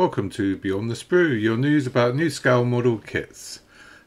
Welcome to Beyond the Sprue, your news about new scale model kits.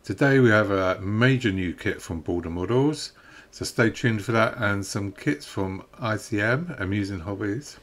Today we have a major new kit from Border Models, so stay tuned for that and some kits from ICM, Amusing Hobbies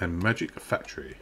and Magic Factory.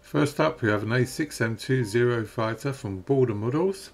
First up we have an A6M2 Zero Fighter from Border Models.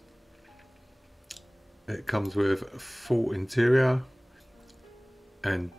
It comes with full interior and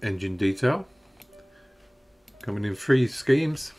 engine detail. Coming in three schemes.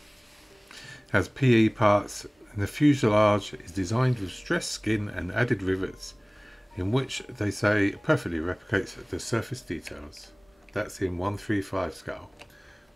Has PE parts and the fuselage is designed with stressed skin and added rivets in which they say perfectly replicates the surface details. That's in 135 scale.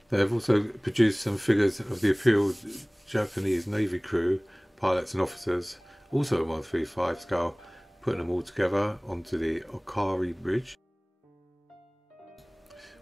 They have also produced some figures of the imperial Japanese Navy crew, pilots and officers, also in 135 scale, putting them all together onto the Akagi Bridge.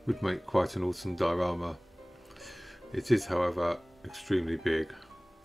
Would make quite an awesome diorama it is, however, extremely big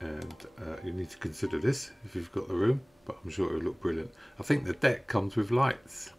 and uh, you need to consider this if you've got the room, but I'm sure it'll look brilliant. I think the deck comes with lights.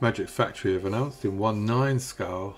Magic Factory have announced in 1.9 scale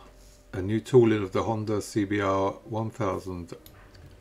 a new tooling of the Honda CBR 1000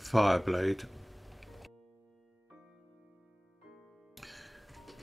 Fireblade.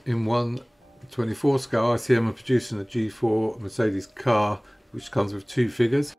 In 1 24 scale ICM are producing a G4 Mercedes car which comes with two figures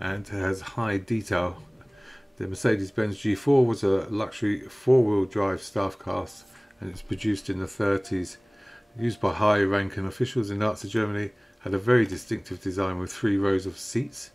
and has high detail. The Mercedes-Benz G4 was a luxury four-wheel drive staff car and it's produced in the 30s. Used by high-ranking officials in Nazi Germany, had a very distinctive design with three rows of seats,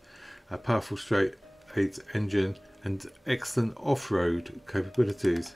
a powerful straight 8 engine and excellent off-road capabilities.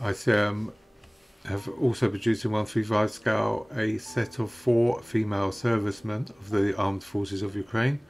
ICM have also produced in 135 scale a set of four female servicemen of the armed forces of Ukraine,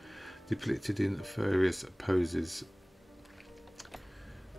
depicted in various poses.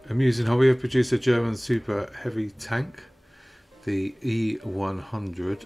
Amusing Hobby have produced a German super heavy tank, the E100,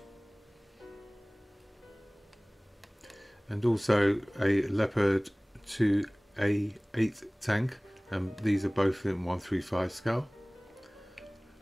and also a Leopard 2A8 tank, and these are both in 135 scale.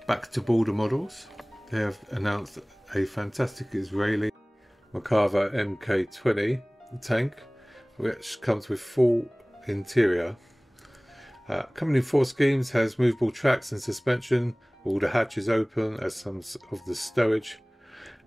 Back to border models, they have announced a fantastic Israeli Merkava Mk.2D tank, which comes with full interior. Uh, coming in four schemes, has movable tracks and suspension, all the hatches open as some of the stowage,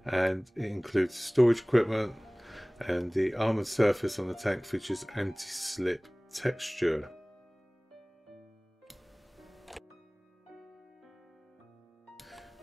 and it includes storage equipment, and the armoured surface on the tank features anti-slip texture.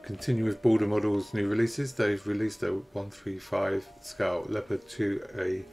Continue with Border Models new releases. They've released a 135 scale Leopard 2A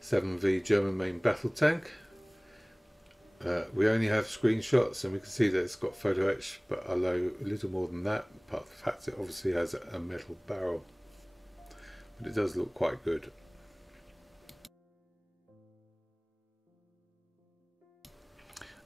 7V German main battle tank. Uh, we only have screenshots and we can see that it's got photo etch, but although a little more than that, apart from the fact it obviously has a metal barrel. But it does look quite good.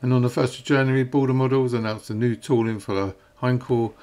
And on the 1st of January, Border Models announced a new tooling for the Heinkel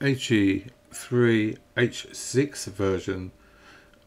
HE3H6 version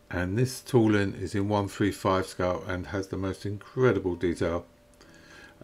and this tooling is in 135 scale and has the most incredible detail.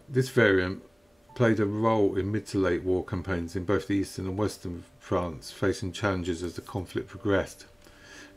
This variant played a role in mid to late war campaigns in both the eastern and western France facing challenges as the conflict progressed.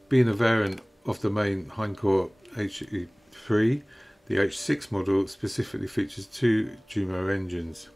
Being a variant of the main Heinkel HE3, the H6 model specifically features two Jumo engines.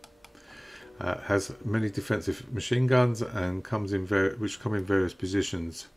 Uh, has many defensive machine guns and comes in which come in various positions.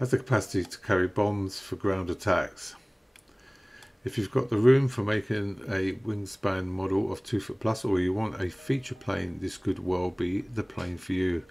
Has the capacity to carry bombs for ground attacks. If you've got the room for making a wingspan model of 2 foot plus or you want a feature plane, this could well be the plane for you.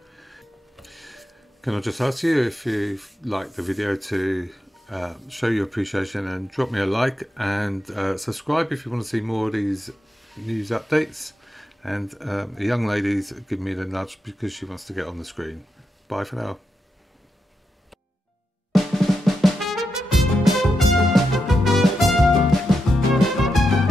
Can I just ask you if you liked the video to uh, show your appreciation and drop me a like and uh, subscribe if you want to see more of these news updates and um, a young lady's giving me the nudge because she wants to get on the screen. Bye for now.